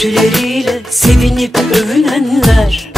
Kalpleriyle sevinip övünenler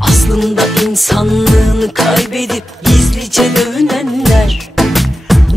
Aslında insanlığını kaybedip gizlice dövünenler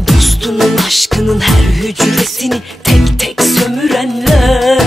Dostunun aşkının her hücresini tek tek sömürenler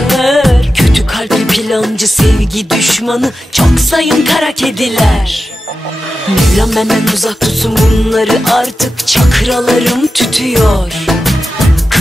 Kötü kalpli plancı sevgi düşmanı çok sayın kara kediler. Mevlam benden uzak tutsun bunları artık çakralarım tütüyor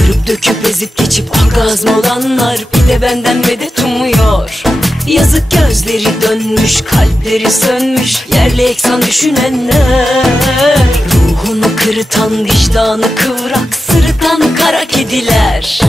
Kırıp döküp ezip geçip orgazm olanlar bir de benden medet umuyor. Yazık gözleri dönmüş kalpleri sönmüş yerli eksan düşünenler. Ruhunu kırıtan vicdanı kıvrak sırıtan kara kediler.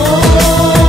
Yeter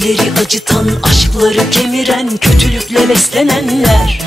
Kalpleri acıtan, aşkları kemiren, kötülükle beslenenler.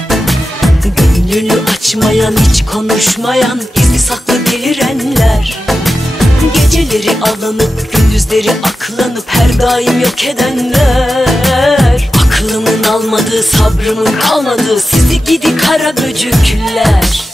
Gönlünü açmayan, hiç konuşmayan, gizli saklı delirenler. Geceleri alınıp, gündüzleri aklanıp her daim yok edenler. Aklımın almadığı, sabrımın kalmadığı, sizi gidi kara böcükler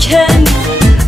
tutamıyorken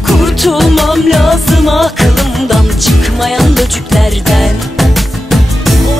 Kurtulmam lazım. Aklımdan çıkmayan böcüklerden.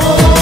Yeter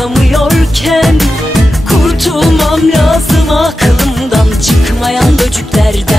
aklımda tutamıyorken Kurtulmam lazım aklımdan çıkmayan böcüklerden